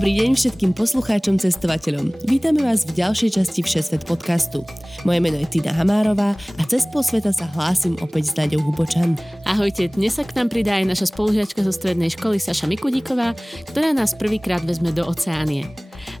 Dobrý deň všetkým poslucháčom, cestovateľom. Vítame vás v ďalšej časti Všesvet podcastu. Moje meno je Tina Hamárová a cez pol sveta sa hlásim opäť s Naďou Hubočan. Ahojte, dnes sa k nám pridá aj naša spolužiačka zo strednej školy Saša Mikudíková, ktorá nás prvýkrát vezme do Oceánie.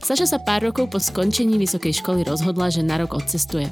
Saša sa pár rokov po skončení vysokej školy rozhodla, že na rok odcestuje.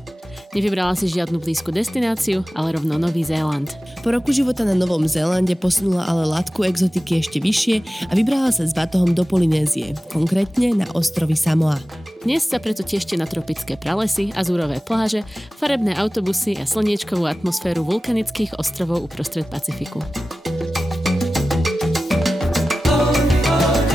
Nevybrala si žiadnu blízku destináciu, ale rovno Nový Zéland. Po roku života na Novom Zélande posunula ale latku exotiky ešte vyššie a vybrala sa s Vatohom do Polynézie, konkrétne na ostrovy Samoa. Dnes sa preto tešte na tropické pralesy, azúrové pláže, farebné autobusy a slniečkovú atmosféru vulkanických ostrovov uprostred Pacifiku.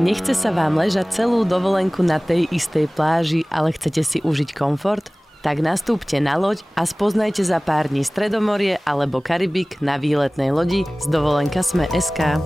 Nechce sa vám ležať celú dovolenku na tej istej pláži, ale chcete si užiť komfort? Tak nastúpte na loď a spoznajte za pár dní Stredomorie alebo Karibik na výletnej lodi z dovolenka Sme SK.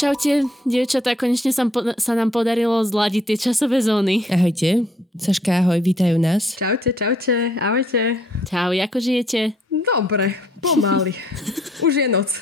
Čaute, dievčatá, konečne sa, sa nám podarilo zladiť tie časové zóny. Ahojte, Saška, ahoj, vítajú nás. Čaute, čaute, ahojte. Čau, ako žijete? Dobre, pomaly. Už je noc.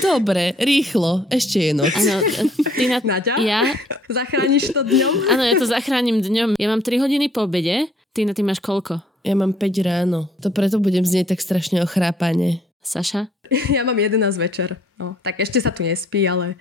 Dobre, rýchlo, ešte je noc. Áno, ty na... Naďa? Ja? Zachrániš to dňom? Áno, ja to zachránim dňom. Ja mám 3 hodiny po obede. Ty na ty máš koľko? Ja mám 5 ráno. To preto budem znieť tak strašne ochrápane. Saša? Ja mám 11 večer. No, tak ešte sa tu nespí, ale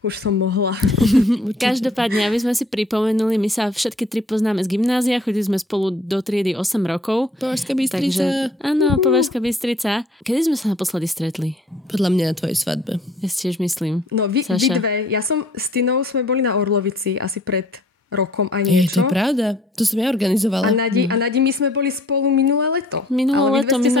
už som mohla. Každopádne, aby sme si pripomenuli, my sa všetky tri poznáme z gymnázia, chodili sme spolu do triedy 8 rokov. Považská Bystrica. Takže, áno, Považská Bystrica. Kedy sme sa naposledy stretli? Podľa mňa na tvojej svadbe. Ja si tiež myslím. No vy, vy dve, ja som s Tinou, sme boli na Orlovici asi pred rokom a Je, niečo. to je pravda. To som ja organizovala. A Nadi, a Nadi, my sme boli spolu minulé leto. Minulé ale leto, ste sa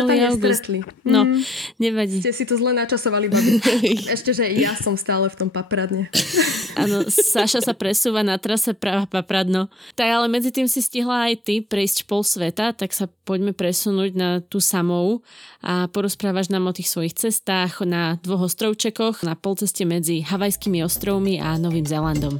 minulý tam august. nestretli. No, Mm, nevadí. ste si to zle načasovali, babi. Ešte, že ja som stále v tom papradne. Áno, Saša sa presúva na trase práva papradno. Tak ale medzi tým si stihla aj ty prejsť pol sveta, tak sa poďme presunúť na tú samou a porozprávaš nám o tých svojich cestách na dvoch ostrovčekoch na polceste medzi Havajskými ostrovmi a Novým Zélandom.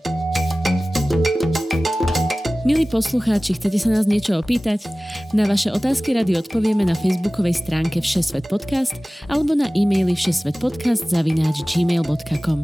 Milí poslucháči, chcete sa nás niečo opýtať? Na vaše otázky rady odpovieme na facebookovej stránke Všesvet podcast alebo na e-maili všesvetpodcast zavináč gmail.com.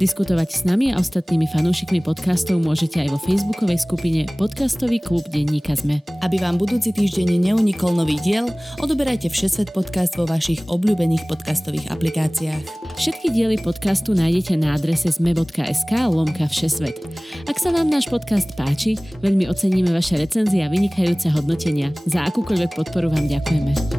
Diskutovať s nami a ostatnými fanúšikmi podcastov môžete aj vo facebookovej skupine Podcastový klub Denníka Zme. Aby vám budúci týždeň neunikol nový diel, odoberajte Všesvet podcast vo vašich obľúbených podcastových aplikáciách. Všetky diely podcastu nájdete na adrese zme.sk lomka všesvet. Ak sa vám náš podcast páči, veľmi oceníme vaše recenzie a vynikajúce hodnotenia. Za akúkoľvek podporu vám ďakujeme.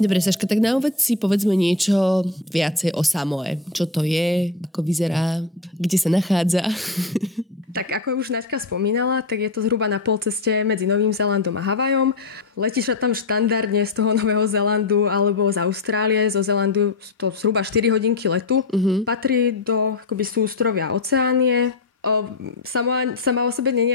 Dobre, Saška, tak na úvod si povedzme niečo viacej o Samoe. Čo to je, ako vyzerá, kde sa nachádza. Tak ako už Naďka spomínala, tak je to zhruba na polceste medzi Novým Zélandom a Havajom. Letíš sa tam štandardne z toho Nového Zélandu alebo z Austrálie. Zo Zélandu sú to zhruba 4 hodinky letu. Uh-huh. Patrí do akoby sústrovia Oceánie. O, sama, sama o sebe je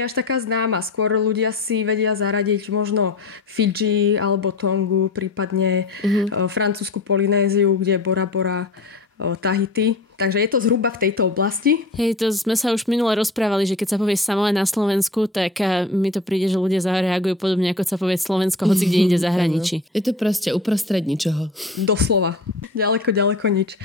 až taká známa. Skôr ľudia si vedia zaradiť možno Fidži alebo Tongu, prípadne uh-huh. o, francúzsku Polynéziu, kde je Bora Bora, o, Tahiti. Takže je to zhruba v tejto oblasti. Hej, to sme sa už minule rozprávali, že keď sa povie Samoa na Slovensku, tak eh, mi to príde, že ľudia zareagujú podobne ako sa povie Slovensko, hoci kde inde zahraničí. Je to proste uprostred ničoho. Doslova. Ďaleko, ďaleko nič.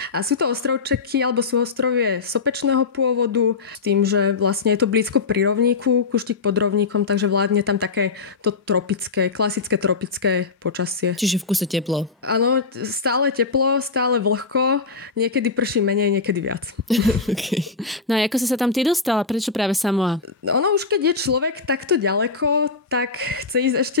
A sú to ostrovčeky, alebo sú ostrovie sopečného pôvodu, s tým, že vlastne je to blízko pri rovníku, kuštík pod rovníkom, takže vládne tam také to tropické, klasické tropické počasie. Čiže v kuse teplo. Áno, stále teplo, stále vlhko, niekedy prší menej, niekedy viac. No a ako si sa tam ty dostala? Prečo práve Samoa? Ono už keď je človek takto ďaleko, tak chce ísť ešte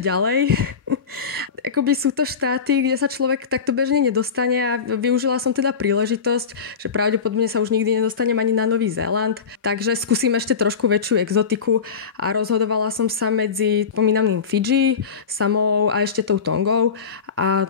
ďalej. Akoby sú to štáty, kde sa človek takto bežne nedostane a využila som teda príležitosť, že pravdepodobne sa už nikdy nedostanem ani na Nový Zéland, takže skúsim ešte trošku väčšiu exotiku a rozhodovala som sa medzi pomínaným Fidži, Samou a ešte tou Tongou a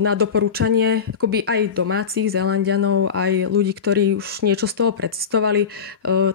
na doporúčanie akoby aj domácich Zélandianov, aj ľudí, ktorí už niečo z toho precestovali,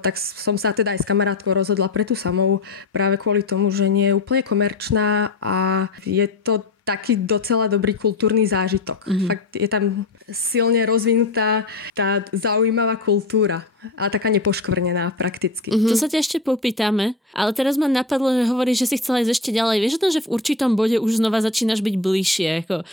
tak som sa teda aj s kamarátkou rozhodla pre tú Samou práve kvôli tomu, že nie je úplne komerčná a je to taký docela dobrý kultúrny zážitok. Mm-hmm. Fakt je tam silne rozvinutá tá zaujímavá kultúra a taká nepoškvrnená prakticky. Mm-hmm. To sa ťa ešte popýtame, ale teraz ma napadlo, že hovoríš, že si chcela ísť ešte ďalej. Vieš to, že v určitom bode už znova začínaš byť bližšie, ako e,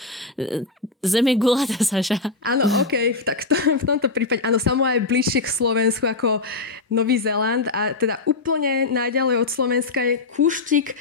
zem je gulata, Saša. Áno, ok, tak to, v tomto prípade, áno, samo aj bližšie k Slovensku ako Nový Zéland a teda úplne najďalej od Slovenska je kúštik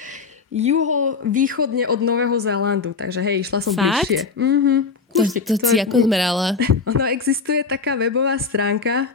juho-východne od Nového Zélandu. Takže hej, išla som Fakt? bližšie. Mhm. To, to, to si ako zmerala? Ono existuje taká webová stránka,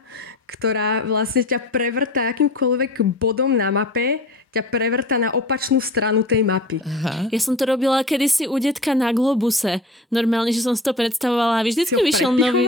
ktorá vlastne ťa prevrta akýmkoľvek bodom na mape, ťa prevrta na opačnú stranu tej mapy. Aha. Ja som to robila kedysi u detka na Globuse. Normálne, že som si to predstavovala a vždycky vyšiel nový...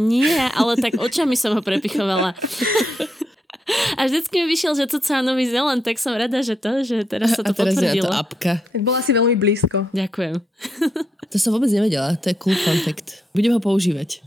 Nie, ale tak očami som ho prepichovala. A vždycky mi vyšiel, že to celá Nový Zeland, tak som rada, že to, že teraz sa to A teraz potvrdilo. to apka. Tak bola si veľmi blízko. Ďakujem. To som vôbec nevedela, to je cool fun fact. Budem ho používať.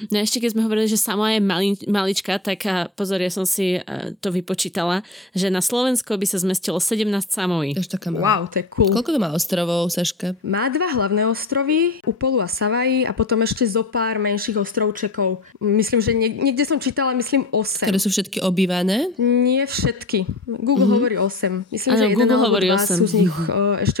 No ešte keď sme hovorili, že sama je mali, malička, tak a pozor, ja som si uh, to vypočítala, že na Slovensko by sa zmestilo 17 samojí. To je taká malá. Wow, to je cool. Koľko to má ostrovov, Saška? Má dva hlavné ostrovy, Upolu a Savaji a potom ešte zo pár menších ostrovčekov. Myslím, že niek- niekde som čítala, myslím 8. Ktoré sú všetky obývané? Nie všetky. Google mm-hmm. hovorí 8. Myslím, Áno, že jeden Google alebo hovorí dva 8. sú z nich uh, ešte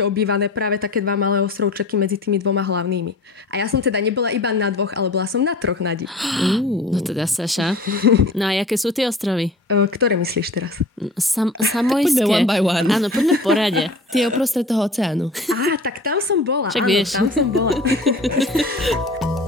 obývané práve také dva malé ostrovčeky medzi tými dvoma hlavnými. A ja som teda nebola iba na dvoch, ale bola som na troch nadí. No teda, Saša. No a aké sú tie ostrovy? Uh, ktoré myslíš teraz? Sam, samojské. Poďme one by one. Áno, poďme v porade. Tie uprostred toho oceánu. Á, tak tam som bola. Však Áno, vieš. tam som bola.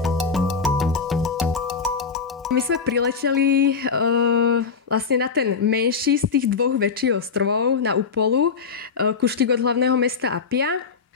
My sme prileteli uh, vlastne na ten menší z tých dvoch väčších ostrovov, na Upolu, uh, kuštík od hlavného mesta Apia.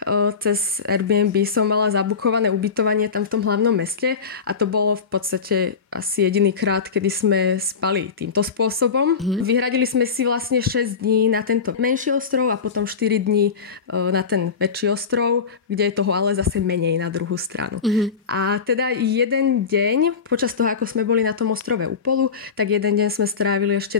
Uh, cez Airbnb som mala zabukované ubytovanie tam v tom hlavnom meste a to bolo v podstate asi jediný krát, kedy sme spali týmto spôsobom. Mm-hmm. Vyhradili sme si vlastne 6 dní na tento menší ostrov a potom 4 dní uh, na ten väčší ostrov, kde je toho ale zase menej na druhú stranu. Mm-hmm. A teda jeden deň, počas toho, ako sme boli na tom ostrove Upolu, tak jeden deň sme strávili ešte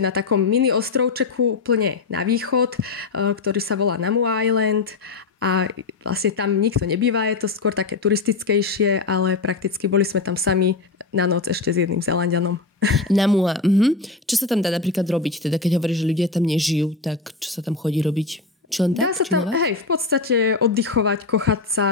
na takom mini ostrovčeku úplne na východ, uh, ktorý sa volá Namu Island a vlastne tam nikto nebýva, je to skôr také turistickejšie, ale prakticky boli sme tam sami na noc ešte s jedným Zelandianom. Namua. Mhm. Čo sa tam dá napríklad robiť? Teda keď hovoríš, že ľudia tam nežijú, tak čo sa tam chodí robiť? Čo len Dá tak? sa tam, chillovať? hej, v podstate oddychovať, kochať sa.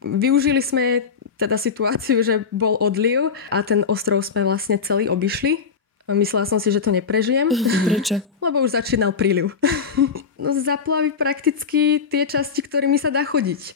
Využili sme teda situáciu, že bol odliv a ten ostrov sme vlastne celý obišli. Myslela som si, že to neprežijem, Prečo? lebo už začínal príliv. no zaplavy prakticky tie časti, ktorými sa dá chodiť.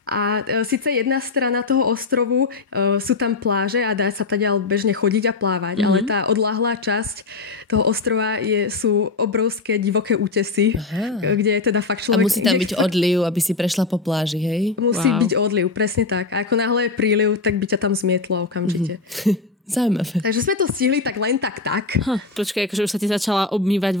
A e, síce jedna strana toho ostrovu, e, sú tam pláže a dá sa tadiaľ bežne chodiť a plávať, mm-hmm. ale tá odláhlá časť toho ostrova je, sú obrovské divoké útesy, Aha. e, kde je teda fakt A človek... musí tam byť fakt odliv, aby si prešla po pláži, hej? Musí Wow. byť odliv, presne tak. A ako náhle je príliv, tak by ťa tam zmietlo okamžite. Zaujímavé. Takže sme to stihli tak len tak tak. Ha, počkaj, akože už sa ti začala obmývať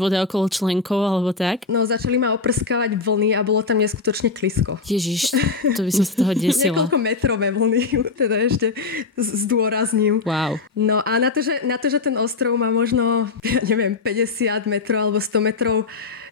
voda okolo členkov alebo tak? No začali ma oprskávať vlny a bolo tam neskutočne klisko. Ježiš, to by som sa toho desila. Niekoľko metrové vlny, teda ešte z- zdôrazním. Wow. No a na to, že, na to, že ten ostrov má možno, ja neviem, 50 metrov alebo 100 metrov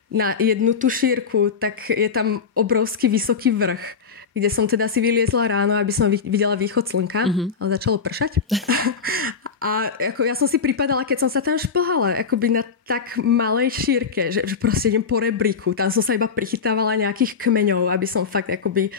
na jednu tú šírku, tak je tam obrovský vysoký vrch, kde som teda si vyliezla ráno, aby som vi- videla východ slnka, mm-hmm. ale začalo pršať. A ako ja som si pripadala, keď som sa tam šplhala, akoby na tak malej šírke, že, že proste idem po rebríku. Tam som sa iba prichytávala nejakých kmeňov, aby som fakt akoby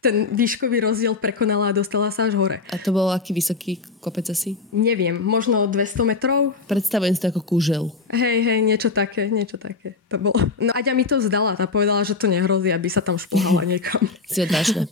ten výškový rozdiel prekonala a dostala sa až hore. A to bol aký vysoký kopec asi? Neviem, možno 200 metrov? Predstavujem si to ako kúžel. Hej, hej, niečo také, niečo také. To bolo. No Aďa mi to vzdala, tá povedala, že to nehrozí, aby sa tam šplhala niekam. Si odvážna.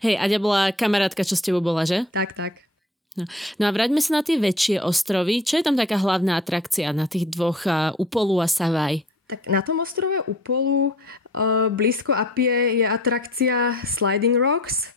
Hej, Aďa bola kamarátka, čo s tebou bola, že? tak, tak. No. a vráťme sa na tie väčšie ostrovy. Čo je tam taká hlavná atrakcia na tých dvoch uh, Upolu a Savaj? Tak na tom ostrove Upolu blízko Apie je atrakcia Sliding Rocks,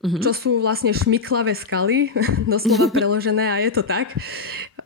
uh-huh. čo sú vlastne šmiklavé skaly, doslova preložené a je to tak,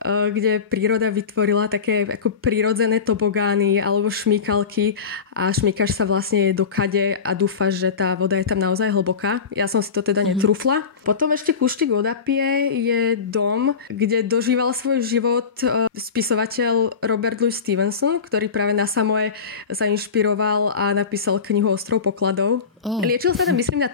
kde príroda vytvorila také ako prírodzené tobogány alebo šmikalky a šmíkaš sa vlastne do kade a dúfaš, že tá voda je tam naozaj hlboká. Ja som si to teda uh-huh. netrúfla. Potom ešte Kuštík od Apie je dom, kde dožíval svoj život eh, spisovateľ Robert Louis Stevenson, ktorý práve na Samoe sa inšpiroval a napísal knihu Ostrov pokladov. Oh. Liečil sa tam, myslím, na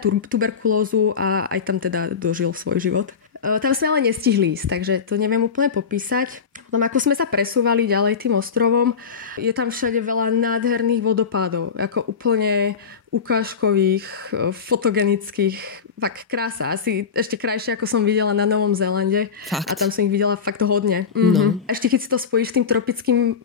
tuberkulózu a aj tam teda dožil svoj život. E, tam sme ale nestihli ísť, takže to neviem úplne popísať. Potom ako sme sa presúvali ďalej tým ostrovom, je tam všade veľa nádherných vodopádov, ako úplne ukážkových, e, fotogenických, fakt krása. Asi ešte krajšie, ako som videla na Novom Zélande. Fakt. A tam som ich videla fakt hodne. Mhm. No. Ešte keď si to spojíš s tým tropickým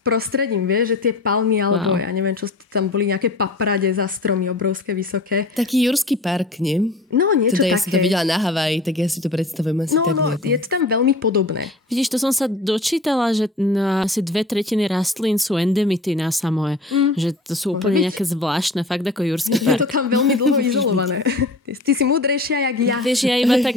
prostredím, vieš, že tie palmy alebo wow. ja neviem, čo tam boli nejaké paprade za stromy obrovské, vysoké. Taký Jurský park, nie? No, niečo teda také. ja som to videla na Havaji, tak ja si to predstavujem asi no, tak No, je to tam veľmi podobné. Vidíš, to som sa dočítala, že na asi dve tretiny rastlín sú endemity na Samoe. Mm. Že to sú úplne nejaké zvláštne, fakt ako Jurský park. Je to tam veľmi dlho izolované. Ty, ty si múdrejšia jak ja. Vieš, ja iba tak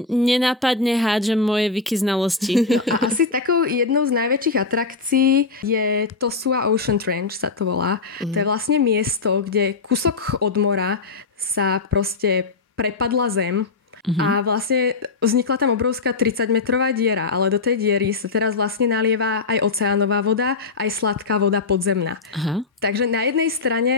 nenápadne hádžem moje Wiki znalosti. No a asi takou jednou z najväčších atrakcií je Tosua Ocean Trench sa to volá. Mm. To je vlastne miesto, kde kusok od mora sa proste prepadla zem Mm-hmm. A vlastne vznikla tam obrovská 30-metrová diera, ale do tej diery sa teraz vlastne nalieva aj oceánová voda, aj sladká voda podzemná. Aha. Takže na jednej strane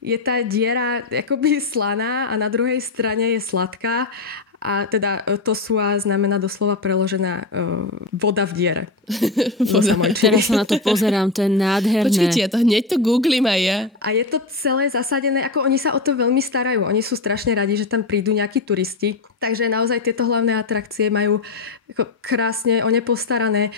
je tá diera akoby slaná a na druhej strane je sladká a teda e, to súa znamená doslova preložená uh, voda v diere. Teraz sa na to pozerám, to je nádherné. Počkajte, ja to hneď to googlím aj ja. A je to celé zasadené, ako oni sa o to veľmi starajú. Oni sú strašne radi, že tam prídu nejakí turisti. Takže naozaj tieto hlavné atrakcie majú ako krásne o ne postarané.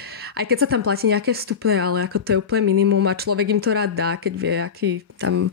Aj keď sa tam platí nejaké vstupné, ale ako to je úplne minimum a človek im to rád dá, keď vie, aký tam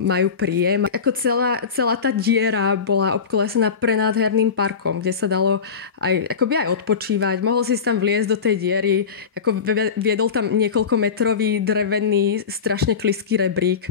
majú príjem. Ako celá, celá tá diera bola obkolesená prenádherným parkom kde sa dalo aj, akoby aj odpočívať. Mohol si tam vliesť do tej diery, ako viedol tam niekoľko metrový drevený, strašne kliský rebrík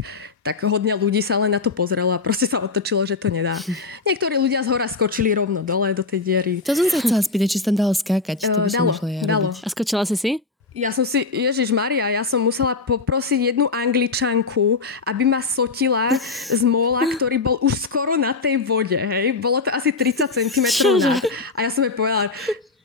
tak hodne ľudí sa len na to pozrelo a proste sa otočilo, že to nedá. Niektorí ľudia z hora skočili rovno dole do tej diery. To som sa chcela spýtať, či sa tam dalo skákať. To by dalo, som ja dalo. A skočila si si? Ja som si, Ježiš Maria, ja som musela poprosiť jednu angličanku, aby ma sotila z mola, ktorý bol už skoro na tej vode, hej. Bolo to asi 30 cm na. A ja som jej povedala,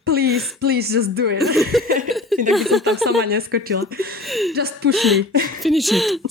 please, please, just do it. Inak by som tam sama neskočila. Just push me. Finish it.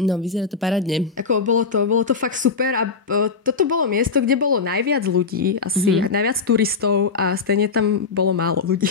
No, vyzerá to parádne. Ako bolo to, bolo to fakt super a uh, toto bolo miesto, kde bolo najviac ľudí, asi mm-hmm. najviac turistov a stejne tam bolo málo ľudí.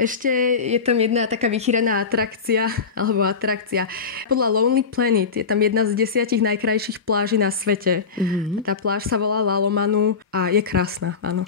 Ešte je tam jedna taká vychýrená atrakcia, alebo atrakcia. Podľa Lonely Planet je tam jedna z desiatich najkrajších pláží na svete. Mm-hmm. Tá pláž sa volá Lalomanu a je krásna, áno.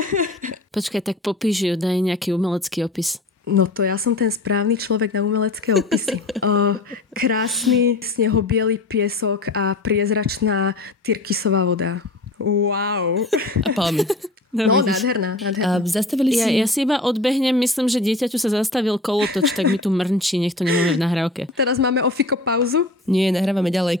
Počkaj, tak popíš ju, daj nejaký umelecký opis. No to ja som ten správny človek na umelecké opisy. uh, krásny snehobielý piesok a priezračná tyrkisová voda. Wow. A palmy. No, no nádherná, nádherná. A zastavili si... Ja, ja si iba odbehnem, myslím, že dieťaťu sa zastavil kolotoč, tak mi tu mrnčí, nech to nemáme v nahrávke. Teraz máme ofiko pauzu? Nie, nahrávame ďalej,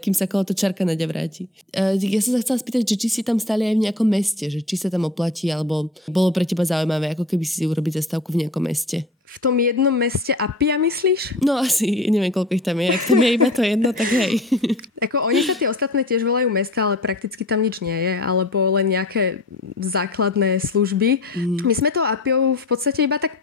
kým sa kolotočárka nadia vráti. Uh, ja som sa chcela spýtať, že či si tam stali aj v nejakom meste, že či sa tam oplatí, alebo bolo pre teba zaujímavé, ako keby si urobiť zastávku v nejakom meste v tom jednom meste Apia, myslíš? No asi, neviem, koľko ich tam je. Ak tam je iba to jedno, tak hej. Ako oni sa tie ostatné tiež volajú mesta, ale prakticky tam nič nie je, alebo len nejaké základné služby. Mm. My sme to Apiou v podstate iba tak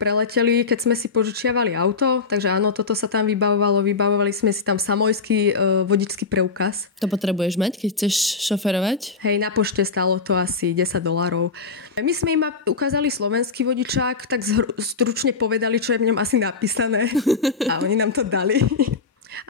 preleteli, keď sme si požičiavali auto, takže áno, toto sa tam vybavovalo, vybavovali sme si tam samojský uh, vodičský preukaz. To potrebuješ mať, keď chceš šoferovať? Hej, na pošte stalo to asi 10 dolárov. My sme im ukázali slovenský vodičák, tak stručne povedali, čo je v ňom asi napísané a oni nám to dali.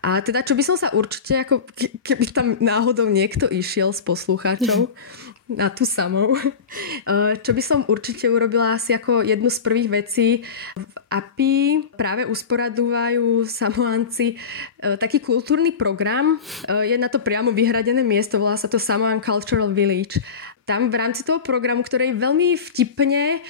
A teda, čo by som sa určite, ako keby tam náhodou niekto išiel z poslucháčov na tú samou, eh, čo by som určite urobila asi ako jednu z prvých vecí. V API práve usporadúvajú samoanci eh, taký kultúrny program. Eh, je na to priamo vyhradené miesto, volá sa to Samoan Cultural Village tam v rámci toho programu, ktorý je veľmi vtipne,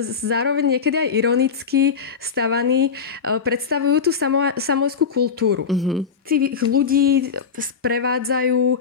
zároveň niekedy aj ironicky stavaný, e, predstavujú tú samo, samojskú kultúru. Uh-huh. tých ľudí sprevádzajú e,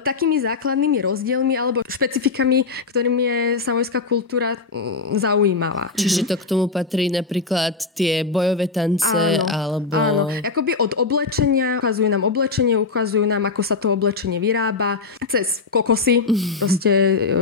takými základnými rozdielmi alebo špecifikami, ktorým je samojská kultúra mm, zaujímavá. Čiže to k tomu patrí napríklad tie bojové tance Áno, alebo... Áno, akoby od oblečenia, ukazujú nám oblečenie, ukazujú nám, ako sa to oblečenie vyrába, cez kokosy, proste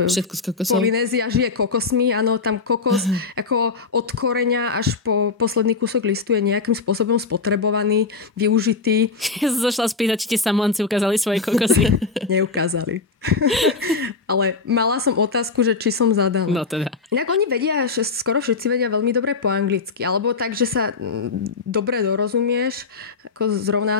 e, Všetko z kokosov. Polynézia žije kokosmi, áno, tam kokos ako od koreňa až po posledný kúsok listu je nejakým spôsobom spotrebovaný, využitý. Ja som zašla spýtať, či tie samoanci ukázali svoje kokosy. Neukázali. Ale mala som otázku, že či som zadaná. No teda. Inak oni vedia, že skoro všetci vedia veľmi dobre po anglicky, alebo tak, že sa mm, dobre dorozumieš. Ako zrovna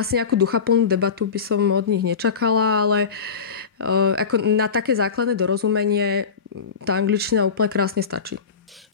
asi nejakú duchaplnú debatu by som od nich nečakala, ale uh, ako na také základné dorozumenie mm, tá angličtina úplne krásne stačí.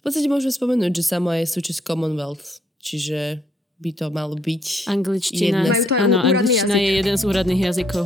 Podstate môžeme spomenúť, že Samoa je súčasť Commonwealth, čiže by to malo byť Angličtina, z... áno, angličtina jazyk. je jeden z úradných jazykov.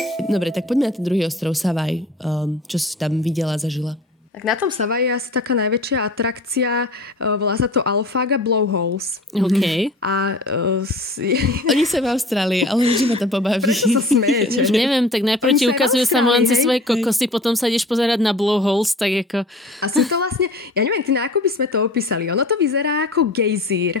Dobre, tak poďme na ten druhý ostrov Savaj. Um, čo si tam videla, zažila? Tak na tom Savaji je asi taká najväčšia atrakcia, uh, volá sa to Alfaga Blowholes. OK. A uh, Oni sú v Austrálii, ale vždy ma to pobaví. prečo sa smejete? Už neviem, tak najprv ti v ukazujú samoanci svoje kokosy, potom sa ideš pozerať na blowholes, tak ako... A sú to vlastne, ja neviem, ty ako by sme to opísali. Ono to vyzerá ako gejzír,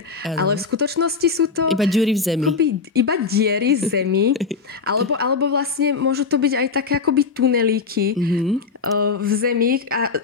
ale v skutočnosti sú to Iba ďury v zemi. akoby, iba diery z zemi, alebo, alebo vlastne môžu to byť aj také akoby tunelíky mm-hmm. uh, v zemi a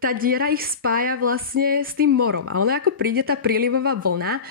tá diera ich spája vlastne s tým morom. A ono ako príde tá prílivová vlna,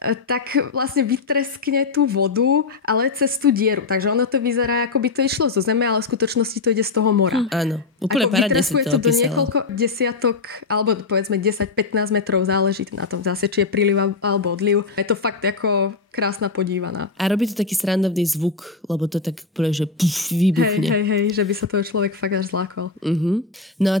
tak vlastne vytreskne tú vodu, ale cez tú dieru. Takže ono to vyzerá, ako by to išlo zo zeme, ale v skutočnosti to ide z toho mora. Áno, úplne parádne si to to do niekoľko desiatok, alebo povedzme 10-15 metrov, záleží na tom zase, či je príliv alebo odliv. Je to fakt ako krásna podívaná. A robí to taký srandovný zvuk, lebo to tak že puf, Hej, vybuchne. hej, hej, že by sa toho človek fakt až zlákol. Uh-huh. No a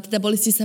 teda boli ste sa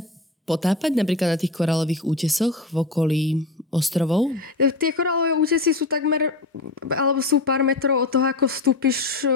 potápať napríklad na tých korálových útesoch v okolí ostrovov? Tie korálové útesy sú takmer, alebo sú pár metrov od toho, ako vstúpiš e,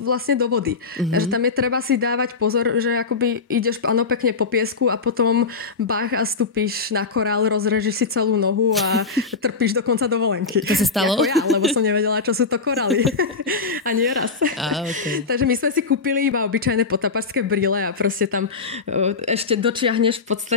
vlastne do vody. Mm-hmm. Takže tam je treba si dávať pozor, že akoby ideš áno pekne po piesku a potom bach a vstúpiš na korál, rozrežíš si celú nohu a trpíš do konca dovolenky. To sa stalo? Ako ja, lebo som nevedela, čo sú to korály. a nie raz. Á, okay. Takže my sme si kúpili iba obyčajné potapačské brýle a proste tam e, ešte dočiahneš v podstate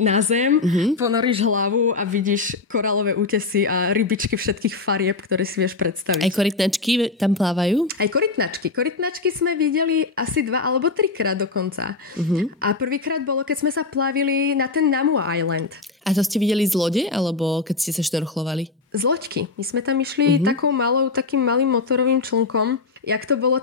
na zem, mm-hmm. ponoríš hlavu a vidíš korálové útesy a rybičky všetkých farieb, ktoré si vieš predstaviť. Aj korytnačky tam plávajú? Aj korytnačky. Korytnačky sme videli asi dva alebo trikrát dokonca. Uh-huh. A prvýkrát bolo, keď sme sa plavili na ten Namu Island. A to ste videli z lode, alebo keď ste sa šnorchlovali? Z loďky. My sme tam išli uh-huh. takou malou, takým malým motorovým člnkom. Jak to bolo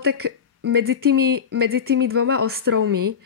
tak medzi tými, medzi tými dvoma ostrovmi,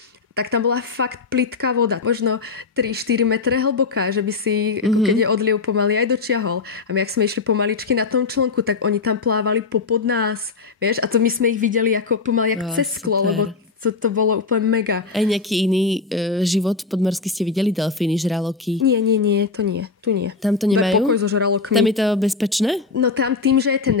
tak tam bola fakt plitká voda. Možno 3-4 metre hlboká, že by si, ako keď je odliv, pomaly aj dočiahol. A my, ak sme išli pomaličky na tom člnku, tak oni tam plávali popod nás. Vieš? A to my sme ich videli ako pomaly ako Á, cez sklo, super. lebo to, to bolo úplne mega. Aj nejaký iný e, život podmorský ste videli? Delfíny, žraloky? Nie, nie, nie, to nie. Tu nie. Tam to To je nemajú? pokoj so žralokmi. Tam je to bezpečné? No tam tým, že je ten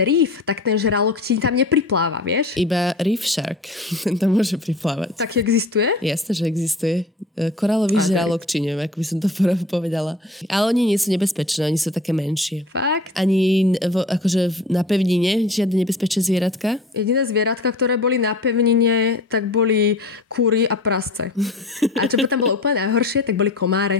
reef, tak ten žralok ti tam nepripláva, vieš? Iba reef shark. Ten tam môže priplávať. Tak existuje? Jasné, že existuje. E, Korálový Ok. žralok, či neviem, ako by som to povedala. Ale oni nie sú nebezpečné, oni sú také menšie. Fakt? Ani v, akože na pevnine žiadne nebezpečné zvieratka? Jediné zvieratka, ktoré boli na pevnine, tak boli kúry a prasce. A čo tam bolo úplne najhoršie, tak boli komáre.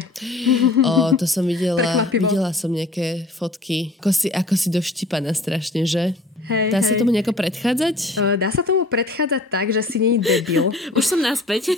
O, to som videla, Prekvapivo. videla som nejaké fotky. Ako si, ako si doštípaná strašne, že? Hej, Dá sa hej. tomu nejako predchádzať? E, Dá sa tomu predchádzať tak, že si není debil. Už som naspäť.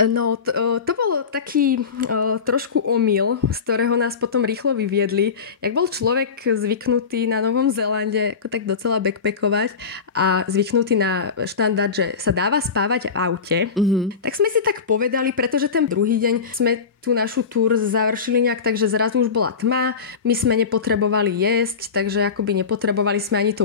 No, to, to bolo taký uh, trošku omyl, z ktorého nás potom rýchlo vyviedli. Jak bol človek zvyknutý na Novom Zélande ako tak docela backpackovať a zvyknutý na štandard, že sa dáva spávať v aute, mm-hmm. tak sme si tak povedali, pretože ten druhý deň sme tú našu túr završili nejak tak, že zrazu už bola tma, my sme nepotrebovali jesť, takže akoby nepotrebovali sme ani to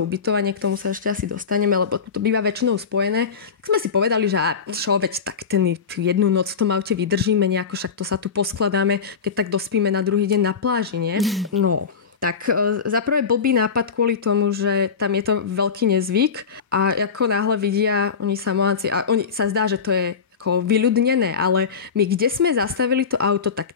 ubytovanie, k tomu sa ešte asi dostaneme, lebo to býva väčšinou spojené. Tak sme si povedali, že a čo, veď tak ten jednu noc v tom aute vydržíme nejako, však to sa tu poskladáme, keď tak dospíme na druhý deň na pláži, nie? No, tak e, za prvé blbý nápad kvôli tomu, že tam je to veľký nezvyk a ako náhle vidia oni samoánci, a oni sa zdá, že to je ako vyľudnené, ale my kde sme zastavili to auto, tak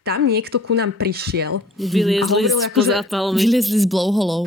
tam niekto ku nám prišiel. Vyliezli z akože-. Vyliezli z blouholou.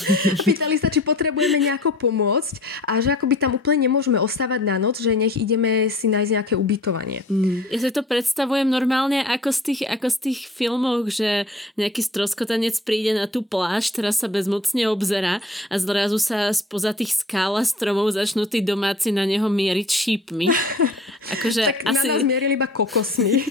Pýtali sa, či potrebujeme nejako pomôcť a že akoby tam úplne nemôžeme ostávať na noc, že nech ideme si nájsť nejaké ubytovanie. Ja si to predstavujem normálne ako z tých, ako z tých filmov, že nejaký stroskotanec príde na tú pláž, teraz sa bezmocne obzerá a zrazu sa spoza tých skál a stromov začnú tí domáci na neho mieriť šípmi. Akože Tak na asi... nás mierili iba kokosmi.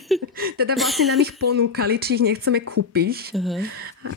teda vlastne nám ich ponúkali, či ich nechceme kúpiť. Aha.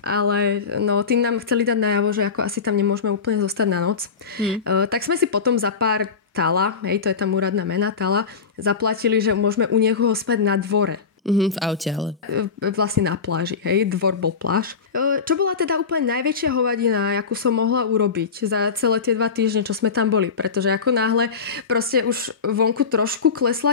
Ale no, tým nám chceli dať najavo, že ako asi tam nemôžeme úplne zostať na noc. Hmm. Uh, tak sme si potom za pár tala, hej, to je tam úradná mena tala, zaplatili, že môžeme u niekoho spať na dvore. Mhm, v aute ale. E, vlastne na pláži, hej, dvor bol pláž. E, Čo bola teda úplne najväčšia hovadina, akú som mohla urobiť za celé tie dva týždne, čo sme tam boli, pretože ako náhle proste už vonku trošku klesla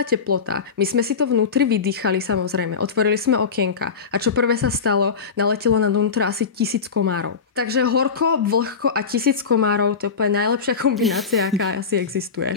teplota. My sme si to vnútri vydýchali samozrejme, otvorili sme okienka a čo prvé sa stalo, naletelo na vnútra asi tisíc komárov. Takže horko, vlhko a tisíc komárov, to je úplne najlepšia kombinácia, aká asi existuje.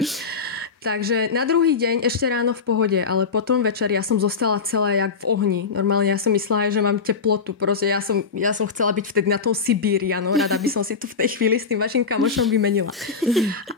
Takže na druhý deň ešte ráno v pohode, ale potom večer ja som zostala celá jak v ohni. Normálne ja som myslela, že mám teplotu. Proste ja som, ja som chcela byť vtedy na tom Sibíri, áno, rada by som si tu v tej chvíli s tým vašim kamošom vymenila.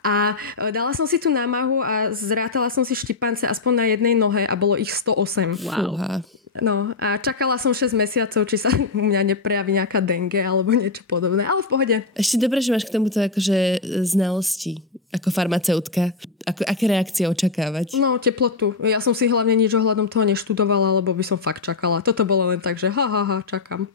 A e, dala som si tú námahu a zrátala som si štipance aspoň na jednej nohe a bolo ich 108. Wow. No a čakala som 6 mesiacov, či sa u mňa neprejaví nejaká dengue alebo niečo podobné, ale v pohode. Ešte dobre, že máš k tomuto akože znalosti ako farmaceutka. Ako, aké reakcie očakávať? No, teplotu. Ja som si hlavne nič ohľadom toho neštudovala, lebo by som fakt čakala. Toto bolo len tak, že ha, ha, ha, čakám.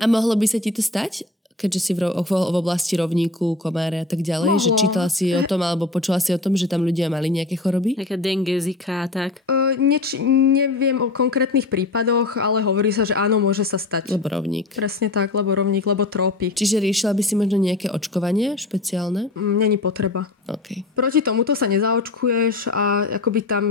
A mohlo by sa ti to stať? Keďže si v, ro- v, oblasti rovníku, komáre a tak ďalej, že Mohlo. čítala si o tom alebo počula si o tom, že tam ľudia mali nejaké choroby? Nejaká dengue, zika a tak. Uh, neč- neviem o konkrétnych prípadoch, ale hovorí sa, že áno, môže sa stať. Lebo rovník. Presne tak, lebo rovník, lebo trópy. Čiže riešila by si možno nejaké očkovanie špeciálne? Mm, Není potreba. OK. Proti tomuto sa nezaočkuješ a akoby tam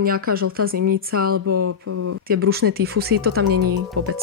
nejaká žltá zimnica alebo uh, tie brušné tyfusy, to tam není vôbec.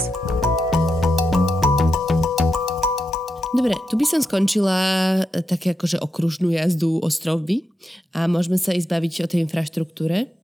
Dobre, tu by som skončila e, také akože okružnú jazdu ostrovby a môžeme sa ísť baviť o tej infraštruktúre.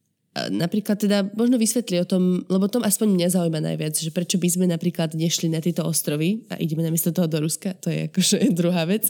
Napríklad teda možno vysvetli o tom, lebo tom aspoň mňa zaujíma najviac, že prečo by sme napríklad nešli na tieto ostrovy a ideme namiesto toho do Ruska, to je akože druhá vec.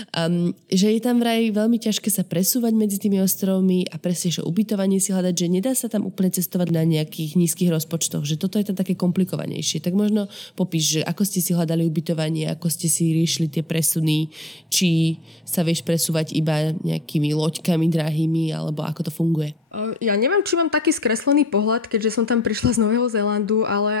Um, že je tam vraj veľmi ťažké sa presúvať medzi tými ostrovmi a presne, že ubytovanie si hľadať, že nedá sa tam úplne cestovať na nejakých nízkych rozpočtoch, že toto je tam také komplikovanejšie. Tak možno popíš, že ako ste si hľadali ubytovanie, ako ste si riešili tie presuny, či sa vieš presúvať iba nejakými loďkami drahými, alebo ako to funguje. Uh, Ja neviem, či mám taký skreslený pohľad, keďže som tam prišla z Nového Zélandu, ale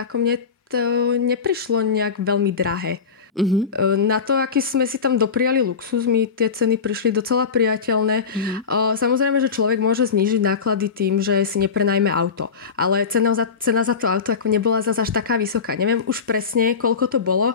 ako mne to neprišlo nejak veľmi drahé. Uh-huh. Na to, aký sme si tam dopriali luxus, mi tie ceny prišli docela priateľné. Uh-huh. Samozrejme, že človek môže znížiť náklady tým, že si neprenajme auto. Ale cena za, cena za to auto ako nebola zase až taká vysoká. Neviem už presne, koľko to bolo,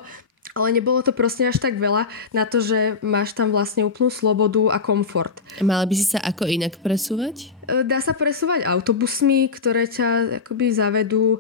ale nebolo to proste až tak veľa na to, že máš tam vlastne úplnú slobodu a komfort. Mala by si sa ako inak presúvať? E, Dá sa presúvať autobusmi, ktoré ťa akoby zavedú e,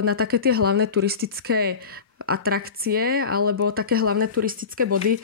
na také tie hlavné turistické atrakcie alebo také hlavné turistické body.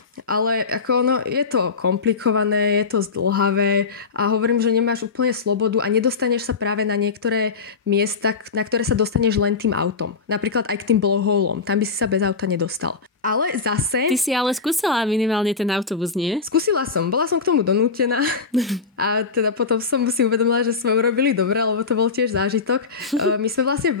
Ale ako ono, je to komplikované, je to zdlhavé a hovorím, že nemáš úplne slobodu a nedostaneš sa práve na niektoré miesta, na ktoré sa dostaneš len tým autom. Napríklad aj k tým blowholom. Tam by si sa bez auta nedostal. Ale zase... Ty si ale skúsala minimálne ten autobus, nie? Skúsila som, bola som k tomu donútená a teda potom som si uvedomila, že sme urobili dobre, lebo to bol tiež zážitok. E, My sme vlastne v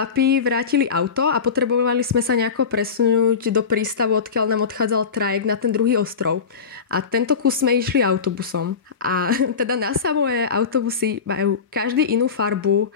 Api vrátili auto a potrebovali sme sa nejako presunúť do prístavu, odkiaľ nám odchádzal trajek na ten druhý ostrov. A tento kus sme išli autobusom. A teda na samé autobusy majú každý inú farbu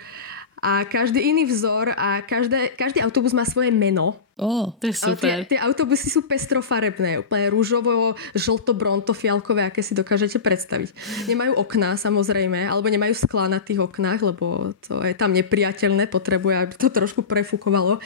a každý iný vzor a každé, každý autobus má svoje meno. Ó, To je super. Tie, tie autobusy sú pestrofarebné, úplne rúžovo, žlto, bronto, fialkové, aké si dokážete predstaviť. Nemajú okná samozrejme, alebo nemajú sklá na tých oknách, lebo to je tam nepriateľné, potrebuje, aby to trošku prefúkovalo.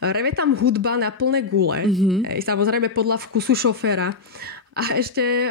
Reve tam hudba na plné gule, mm-hmm. samozrejme podľa vkusu šoféra. A ešte e,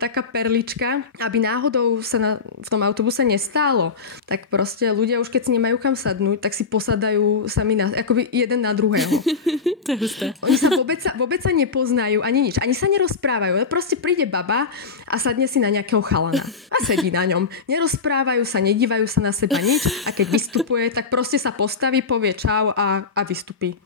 taká perlička, aby náhodou sa na, v tom autobuse nestálo, tak proste ľudia už keď si nemajú kam sadnúť, tak si posadajú sami na, akoby jeden na druhého. to je husté. Oni sa vôbec, sa vôbec sa nepoznajú, ani nič. Ani sa nerozprávajú. Proste príde baba a sadne si na nejakého chalana. A sedí na ňom. Nerozprávajú sa, nedívajú sa na seba nič. A keď vystupuje, tak proste sa postaví, povie čau a, a vystupí.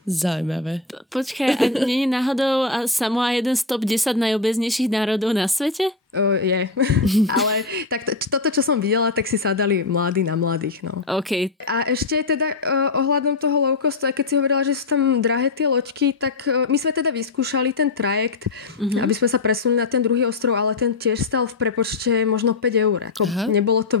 Zaujímavé. Počkaj, a nie je náhodou Samoa jeden z top 10 najobeznejších národov na svete? Uh, je. Ale tak to, toto, čo som videla, tak si sadali mladí na mladých. No. OK. A ešte teda uh, ohľadom toho low costu, aj keď si hovorila, že sú tam drahé tie loďky, tak uh, my sme teda vyskúšali ten trajekt, uh-huh. aby sme sa presunuli na ten druhý ostrov, ale ten tiež stal v prepočte možno 5 eur. Ako uh-huh. Nebolo to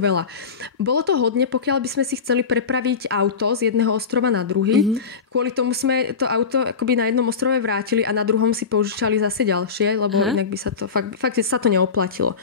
veľa. Bolo to hodne, pokiaľ by sme si chceli prepraviť auto z jedného ostrova na druhý. Uh-huh. Kvôli tomu sme to auto akoby na jednom ostrove vrátili a na druhom si použičali zase ďalšie, lebo uh-huh. inak by sa to fakt, fakt sa to neoplatilo platilo.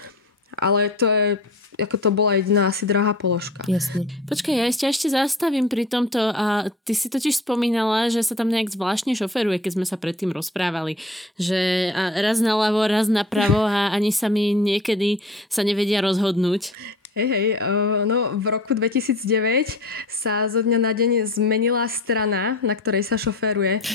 Ale to je, ako to bola jediná asi drahá položka. Jasne. Počkaj, ja ešte ešte zastavím pri tomto a ty si totiž spomínala, že sa tam nejak zvláštne šoferuje, keď sme sa predtým rozprávali. Že raz na ľavo, raz na pravo a ani sa mi niekedy sa nevedia rozhodnúť. Hej, hej, uh, no v roku 2009 sa zo dňa na deň zmenila strana, na ktorej sa šoferuje.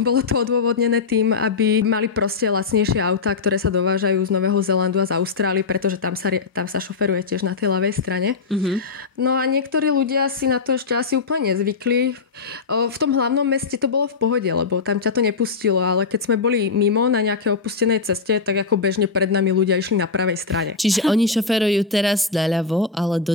Bolo to odôvodnené tým, aby mali proste lacnejšie autá, ktoré sa dovážajú z Nového Zelandu a z Austrálie, pretože tam sa, tam sa šoferuje tiež na tej ľavej strane. Uh-huh. No a niektorí ľudia si na to ešte asi úplne nezvykli. Uh, v tom hlavnom meste to bolo v pohode, lebo tam ťa to nepustilo, ale keď sme boli mimo na nejakej opustenej ceste, tak ako bežne pred nami ľudia išli na pravej strane. Čiže oni šoferujú teraz naľavo napravo, ale do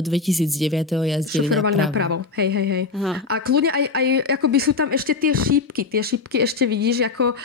2009 jazdili Šoferovali napravo. napravo. Hej, hej, hej. Aha. A kľudne aj, aj akoby sú tam ešte tie šípky. Tie šípky ešte vidíš, ako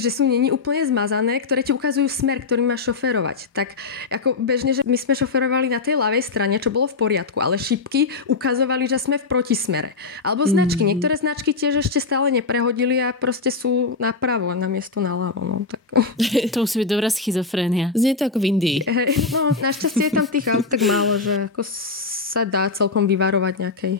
že sú není úplne zmazané, ktoré ti ukazujú smer, ktorý máš šoferovať. Tak ako bežne, že my sme šoferovali na tej ľavej strane, čo bolo v poriadku, ale šipky ukazovali, že sme v protismere. Alebo značky. Mm. Niektoré značky tiež ešte stále neprehodili a proste sú napravo namiesto naľavo. No, tak. To musí byť dobrá schizofrénia. Znie to ako v Indii. Hey, no, našťastie je tam tých aut tak málo, že ako sa dá celkom vyvarovať nejakej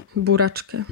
buračke.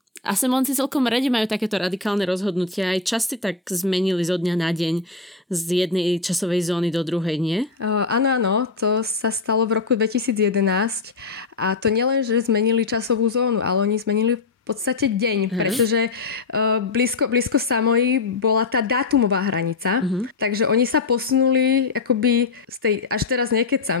A Semonci celkom radi majú takéto radikálne rozhodnutia. Aj časti tak zmenili zo dňa na deň z jednej časovej zóny do druhej, nie? Uh, áno, áno, to sa stalo v roku 2011 a to nielen, že zmenili časovú zónu, ale oni zmenili v podstate deň, uh-huh. pretože uh, blízko, blízko Samoji bola tá dátumová hranica, uh-huh. takže oni sa posunuli akoby z tej, až teraz niekedy sa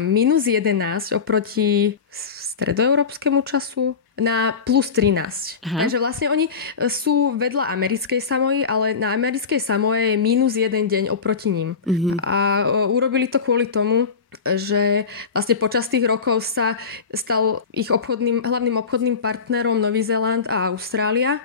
minus 11 oproti stredoeurópskemu času na plus 13. Aha. Takže vlastne oni sú vedľa americkej Samoji, ale na americkej Samoje je minus jeden deň oproti ním. Uh-huh. A uh, urobili to kvôli tomu, že vlastne počas tých rokov sa stal ich obchodným, hlavným obchodným partnerom Nový Zéland a Austrália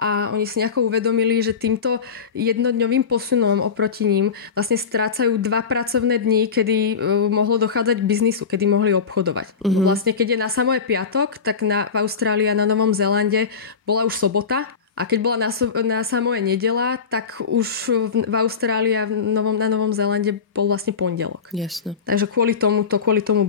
a oni si nejako uvedomili, že týmto jednodňovým posunom oproti ním vlastne strácajú dva pracovné dní, kedy uh, mohlo dochádzať k biznisu, kedy mohli obchodovať. Uh-huh. Vlastne keď je na samé piatok, tak na, v Austrálii a na Novom Zélande bola už sobota a keď bola na, na samoje nedela, tak už v, v Austrálii a v Novom, na Novom Zélande bol vlastne pondelok. Jasne. Takže kvôli tomu, to, kvôli tomu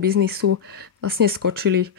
biznisu vlastne skočili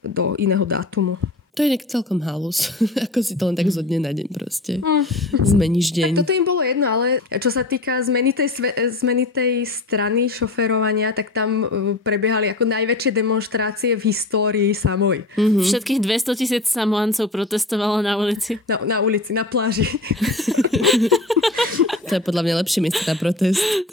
do iného dátumu. To je nejak celkom halus. Ako si to len tak zo dne na deň proste. Mm. Zmeníš deň. Tak toto im bolo jedno, ale čo sa týka zmeny tej, zmeny tej strany šoférovania, tak tam uh, prebiehali ako najväčšie demonstrácie v histórii samoj. Mm-hmm. Všetkých 200 tisíc samoancov protestovalo na ulici. Na, na ulici, na pláži. To je podľa mňa lepšie miesto na protest. To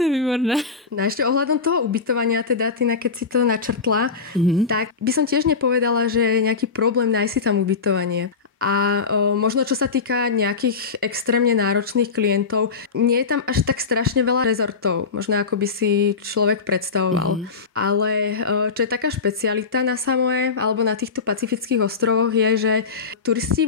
je výborné. No a ešte ohľadom toho ubytovania, teda Tina, keď si to načrtla, mm-hmm. tak by som tiež nepovedala, že je nejaký problém nájsť si tam ubytovanie. A o, možno čo sa týka nejakých extrémne náročných klientov, nie je tam až tak strašne veľa rezortov, možno ako by si človek predstavoval. Mm-hmm. Ale o, čo je taká špecialita na Samoe alebo na týchto pacifických ostrovoch je, že turisti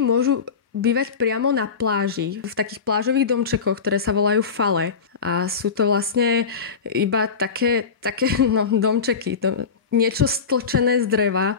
môžu bývať priamo na pláži, v takých plážových domčekoch, ktoré sa volajú fale. A sú to vlastne iba také, také no, domčeky, to, niečo stĺčené z dreva.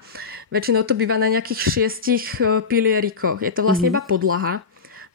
Väčšinou to býva na nejakých šiestich e, pilierikoch. Je to vlastne mm-hmm. iba podlaha.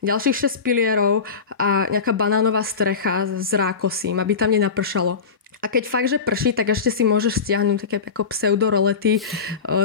Ďalších 6 pilierov a nejaká banánová strecha s rákosím, aby tam nenapršalo. A keď fakt, že prší, tak ešte si môžeš stiahnuť také ako pseudorolety e,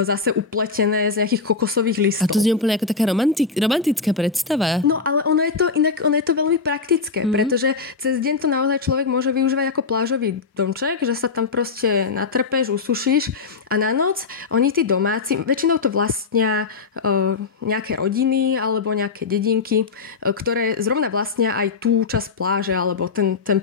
zase upletené z nejakých kokosových listov. A to je úplne ako taká romantik, romantická predstava. No ale ono je to inak, ono je to veľmi praktické, mm-hmm. pretože cez deň to naozaj človek môže využívať ako plážový domček, že sa tam proste natrpeš, usušíš a na noc oni tí domáci, väčšinou to vlastnia uh, nejaké rodiny alebo nejaké dedinky, uh, ktoré zrovna vlastnia aj tú časť pláže alebo ten, ten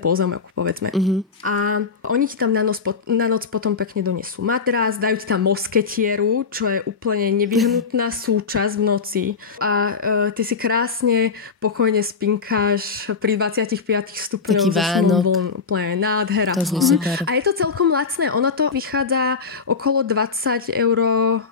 pozemok, povedzme. Mm-hmm. A oni ti tam na noc, na noc potom pekne donesú matrás, dajú ti tam mosketieru, čo je úplne nevyhnutná súčasť v noci. A uh, ty si krásne, pokojne spinkáš pri 25 stupňoch. Taký Vánok. Úplne nádhera. To super. A je to celkom lacné. Ono to vychádza okolo 20 eur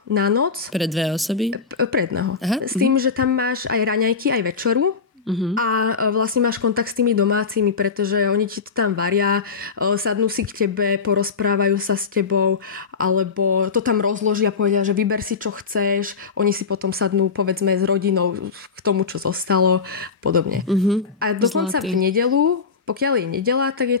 na noc. Pre dve osoby? P- pre jedného. Aha. S tým, mm-hmm. že tam máš aj raňajky, aj večeru Uh-huh. A e, vlastne máš kontakt s tými domácimi, pretože oni ti to tam varia, e, sadnú si k tebe, porozprávajú sa s tebou, alebo to tam rozložia, povedia, že vyber si, čo chceš, oni si potom sadnú, povedzme, s rodinou k tomu, čo zostalo, podobne. Uh-huh. A dokonca Zlatý. v nedelu, pokiaľ je nedela, tak je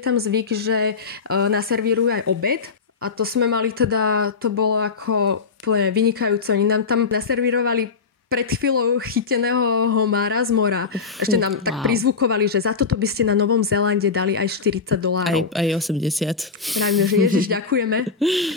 tam zvyk, že uh, naservírujú aj obed, a to sme mali teda, to bolo ako úplne vynikajúce. Oni nám tam naservírovali pred chvíľou chyteného homára z mora. Ešte nám wow. tak prizvukovali, že za toto by ste na Novom Zélande dali aj 40 dolárov. Aj, aj 80. Pravím, že ježiš, ďakujeme.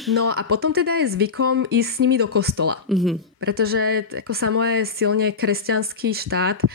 No a potom teda je zvykom ísť s nimi do kostola. Uh-huh. Pretože ako Samoa je silne kresťanský štát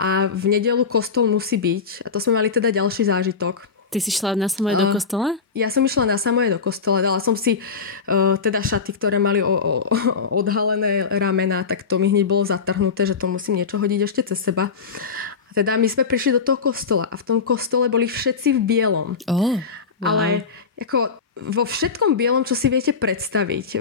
a v nedelu kostol musí byť. A to sme mali teda ďalší zážitok. Ty si šla na samoje do kostola? Ja som išla na samoje do kostola. Dala som si uh, teda šaty, ktoré mali o, o, odhalené ramena, tak to mi hneď bolo zatrhnuté, že to musím niečo hodiť ešte cez seba. A teda my sme prišli do toho kostola a v tom kostole boli všetci v bielom. Oh, wow. Ale ako vo všetkom bielom, čo si viete predstaviť.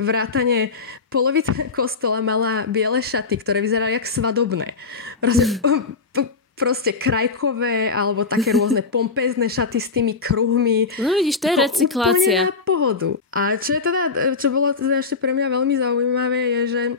Vrátane polovica kostola mala biele šaty, ktoré vyzerali jak svadobné. Proste, proste krajkové alebo také rôzne pompezné šaty s tými kruhmi. No vidíš, to je recyklácia. na pohodu. A čo je teda, čo bolo teda ešte pre mňa veľmi zaujímavé, je, že e,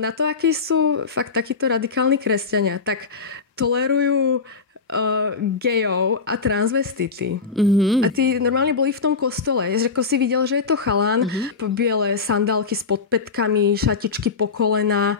na to, akí sú fakt takíto radikálni kresťania, tak tolerujú uh, gejov a transvestity. Mm-hmm. A tí normálne boli v tom kostole. Ako si videl, že je to chalán, mm-hmm. biele sandálky s podpetkami, šatičky po kolena.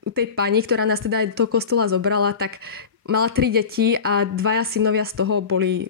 U tej pani, ktorá nás teda aj do toho kostola zobrala, tak mala tri deti a dvaja synovia z toho boli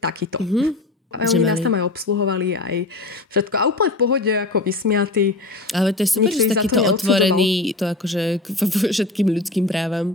takíto. Mm-hmm. A oni nás tam aj obsluhovali aj všetko. A úplne v pohode, ako vysmiatí. Ale to je super, že takýto otvorený to akože k všetkým ľudským právam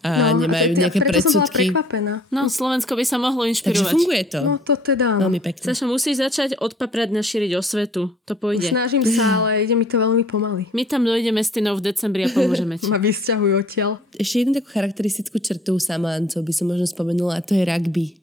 a no, nemajú a to, nejaké predsudky. Som bola prekvapená. No, Slovensko by sa mohlo inšpirovať. Takže funguje to. No to teda. Veľmi pekne. Saša, musíš začať odpaprať na šíriť osvetu. To pôjde. Snažím sa, ale ide mi to veľmi pomaly. My tam dojdeme s v decembri a pomôžeme ti. Ma vysťahujú odtiaľ. Ešte jednu takú charakteristickú črtu samáncov by som možno spomenula a to je rugby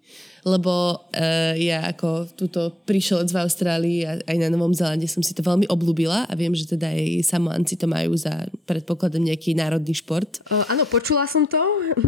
lebo uh, ja ako túto prišiel z Austrálii a aj na Novom Zelande som si to veľmi oblúbila a viem, že teda aj samoanci to majú za predpokladom nejaký národný šport. Uh, áno, počula som to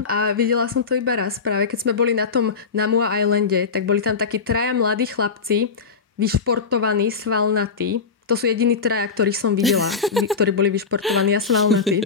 a videla som to iba raz práve, keď sme boli na tom Namua Islande, tak boli tam takí traja mladí chlapci, vyšportovaní, svalnatí. To sú jediní traja, ktorých som videla, ktorí boli vyšportovaní a svalnatí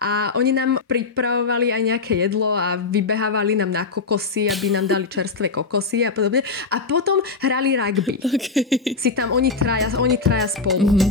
a oni nám pripravovali aj nejaké jedlo a vybehávali nám na kokosy, aby nám dali čerstvé kokosy a podobne. A potom hrali rugby. Okay. Si tam oni traja, oni traja spolu. Mm-hmm.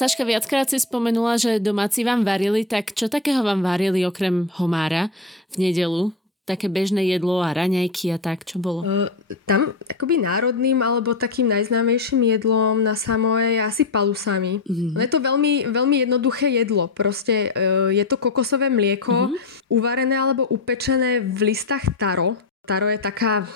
Saška, viackrát si spomenula, že domáci vám varili, tak čo takého vám varili okrem homára v nedelu? Také bežné jedlo a raňajky a tak, čo bolo? Uh, tam akoby národným alebo takým najznámejším jedlom na Samoe je asi palusami. Uh-huh. Je to veľmi, veľmi jednoduché jedlo. Proste uh, je to kokosové mlieko, uh-huh. uvarené alebo upečené v listách taro Taro je taká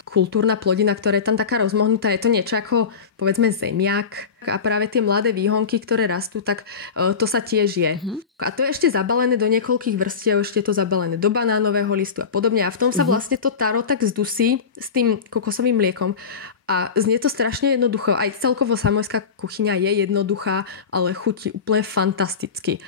kultúrna plodina, ktorá je tam taká rozmohnutá. Je to niečo ako, povedzme, zemiak. A práve tie mladé výhonky, ktoré rastú, tak uh, to sa tiež je. Uh-huh. A to je ešte zabalené do niekoľkých vrstiev, ešte to zabalené do banánového listu a podobne. A v tom sa uh-huh. vlastne to taro tak zdusí s tým kokosovým mliekom. A znie to strašne jednoducho. Aj celkovo samojská kuchyňa je jednoduchá, ale chutí úplne fantasticky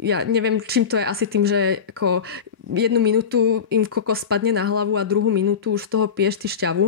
ja neviem, čím to je asi tým, že ako jednu minútu im kokos spadne na hlavu a druhú minútu už z toho piješ ty šťavu.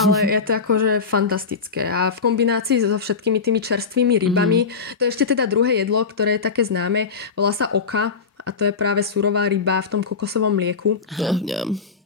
Ale je to akože fantastické. A v kombinácii so všetkými tými čerstvými rybami, mm. to je ešte teda druhé jedlo, ktoré je také známe, volá sa oka a to je práve surová ryba v tom kokosovom mlieku. Oh,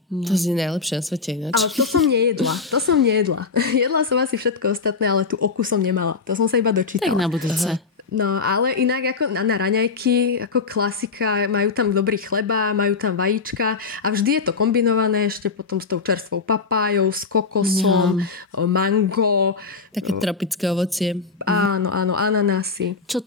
To je najlepšie na svete ináč. Ale to som nejedla. To som nejedla. Jedla som asi všetko ostatné, ale tú oku som nemala. To som sa iba dočítala. Tak na budúce. Aha. No, ale inak ako na, na raňajky, ako klasika, majú tam dobrý chleba, majú tam vajíčka a vždy je to kombinované ešte potom s tou čerstvou papájou, s kokosom, Mňam. mango. Také tropické ovocie. Áno, áno, ananásy. Čo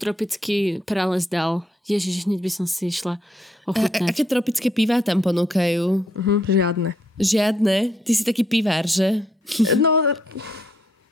tropický prales dal? Ježiš, hneď by som si išla ochutnať. A, aké tropické pivá tam ponúkajú? Uh-huh, žiadne. Žiadne? Ty si taký pivár, že? No,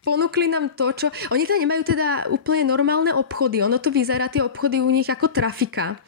ponúkli nám to, čo... Oni tam nemajú teda úplne normálne obchody. Ono to vyzerá, tie obchody u nich ako trafika.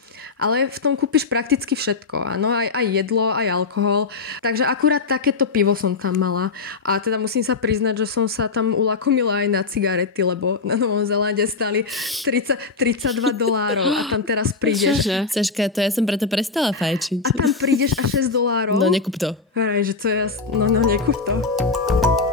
Ale v tom kúpiš prakticky všetko. Áno, aj, aj jedlo, aj alkohol. Takže akurát takéto pivo som tam mala. A teda musím sa priznať, že som sa tam ulakomila aj na cigarety, lebo na Novom Zelande stali 30, 32 dolárov a tam teraz prídeš. Čože? Saška, to ja som preto prestala fajčiť. A tam prídeš a 6 dolárov. No nekúp to. Hej, že to je... No, no nekúp to.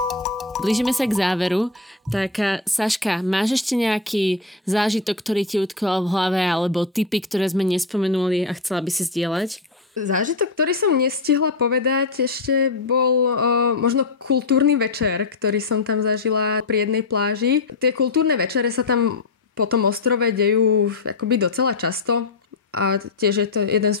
Blížime sa k záveru, tak eh, Saška, máš ešte nejaký zážitok, ktorý ti utkol v hlave, alebo typy, ktoré sme nespomenuli a chcela by si zdieľať? Zážitok, ktorý som nestihla povedať, ešte bol o, možno kultúrny večer, ktorý som tam zažila pri jednej pláži. Tie kultúrne večere sa tam po tom ostrove dejú akoby docela často a tiež je to jeden z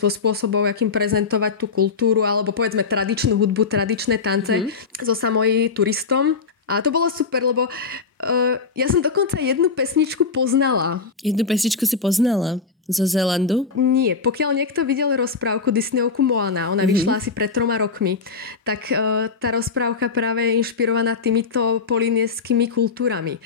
spôsobov, akým prezentovať tú kultúru alebo povedzme tradičnú hudbu, tradičné tance mm. so samoj turistom. A to bolo super, lebo uh, ja som dokonca jednu pesničku poznala. Jednu pesničku si poznala? Zo Zelandu? Nie, pokiaľ niekto videl rozprávku Disneyovku Moana, ona mm-hmm. vyšla asi pred troma rokmi, tak uh, tá rozprávka práve je inšpirovaná týmito polinéskými kultúrami.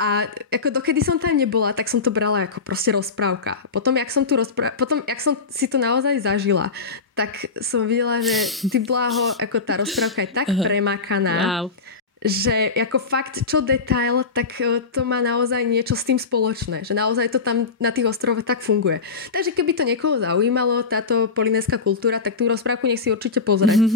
A ako dokedy som tam nebola, tak som to brala ako proste rozprávka. Potom, jak som, tu rozpráv... Potom, jak som si to naozaj zažila, tak som videla, že ty bláho, ako tá rozprávka je tak premakaná. Wow že ako fakt, čo detail, tak e, to má naozaj niečo s tým spoločné. Že naozaj to tam na tých ostrovoch tak funguje. Takže keby to niekoho zaujímalo, táto polinéská kultúra, tak tú rozprávku nech si určite pozrie.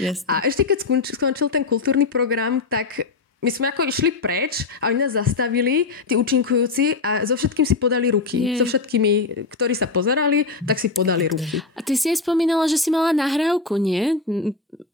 yes. A ešte keď skončil ten kultúrny program, tak my sme ako išli preč a oni nás zastavili, tí účinkujúci a so všetkým si podali ruky. Nie. So všetkými, ktorí sa pozerali, tak si podali ruky. A ty si aj spomínala, že si mala nahrávku, nie?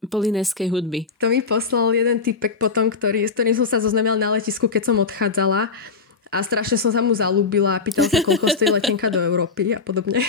Polinéskej hudby. To mi poslal jeden typek potom, ktorý, s ktorým som sa zoznamila na letisku, keď som odchádzala a strašne som sa mu zalúbila a pýtal sa, koľko stojí letenka do Európy a podobne.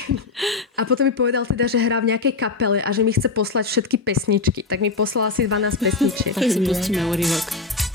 A potom mi povedal teda, že hrá v nejakej kapele a že mi chce poslať všetky pesničky. Tak mi poslal asi 12 pesničiek. tak si pustíme úryvok.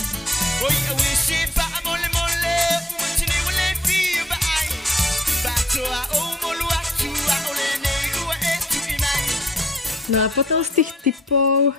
No a potom z tých typov,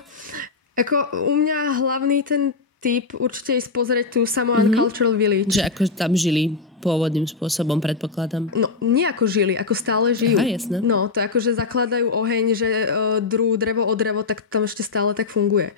ako u mňa hlavný ten typ určite ísť pozrieť tú Samoan mm-hmm. Cultural Village. Že ako tam žili pôvodným spôsobom, predpokladám. No, nie ako žili, ako stále žijú. Aha, jasné. No, to ako, že zakladajú oheň, že uh, drú drevo o drevo, tak tam ešte stále tak funguje.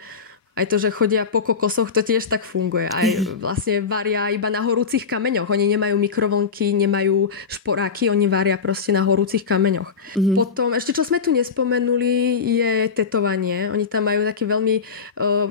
Aj to, že chodia po kokosoch, to tiež tak funguje. Aj vlastne varia iba na horúcich kameňoch. Oni nemajú mikrovlnky, nemajú šporáky, oni varia proste na horúcich kameňoch. Mm-hmm. Potom, ešte čo sme tu nespomenuli, je tetovanie. Oni tam majú taký veľmi uh,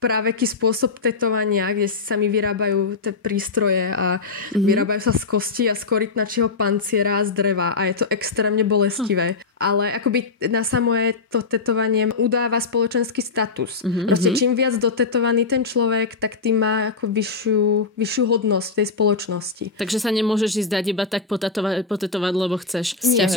práveký spôsob tetovania, kde si sami vyrábajú tie prístroje a mm-hmm. vyrábajú sa z kosti a z korytnačieho panciera a z dreva a je to extrémne bolestivé. Ale akoby na samé to tetovanie udáva spoločenský status. Mm-hmm. Proste čím viac dotetovaný ten človek, tak tým má ako vyššiu, vyššiu hodnosť tej spoločnosti. Takže sa nemôžeš ísť dať iba tak potetovať, potetovať lebo chceš. Nie, to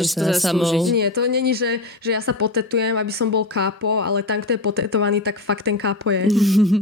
zaslúžiť. Nie, to není, že, že ja sa potetujem, aby som bol kápo, ale tam, kto je potetovaný, tak fakt ten kápo je.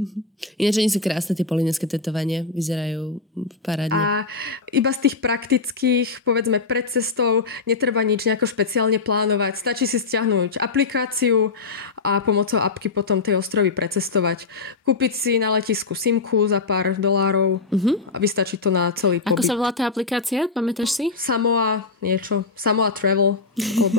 Ináč oni sú krásne tie polineské tetovanie, vyzerajú parádne. A iba z tých praktických, povedzme, pred cestou netreba nič nejako špeciálne plánovať plánovať. Stačí si stiahnuť aplikáciu a pomocou apky potom tej ostrovy precestovať. Kúpiť si na letisku simku za pár dolárov uh-huh. a vystačí to na celý pobyt. Ako sa volá tá aplikácia? Pamätáš si? Samoa niečo. Samoa Travel alebo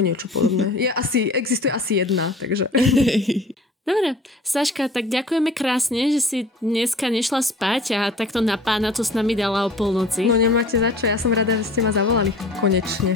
niečo podobné. Je asi, existuje asi jedna, takže... Dobre, Saška, tak ďakujeme krásne, že si dneska nešla spať a takto na pána to s nami dala o polnoci. No nemáte za čo, ja som rada, že ste ma zavolali. Konečne.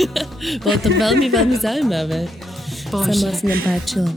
Bolo to veľmi, veľmi zaujímavé. Bože. Sa nám páčilo.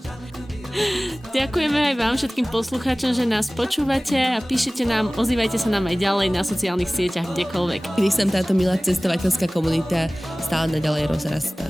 Ďakujeme aj vám všetkým poslucháčom, že nás počúvate a píšete nám, ozývajte sa nám aj ďalej na sociálnych sieťach, kdekoľvek. Nech sa táto milá cestovateľská komunita stále naďalej rozrastá.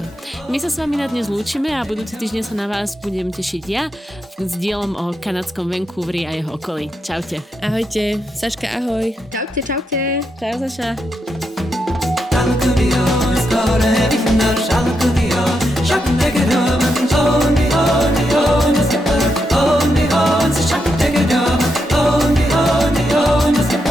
My sa s vami na dnes lúčime a budúci týždeň sa na vás budem tešiť ja s dielom o kanadskom Vancouveri a jeho okolí. Čaute. Ahojte. Saška, ahoj. Čaute, čaute. Čau, Saša.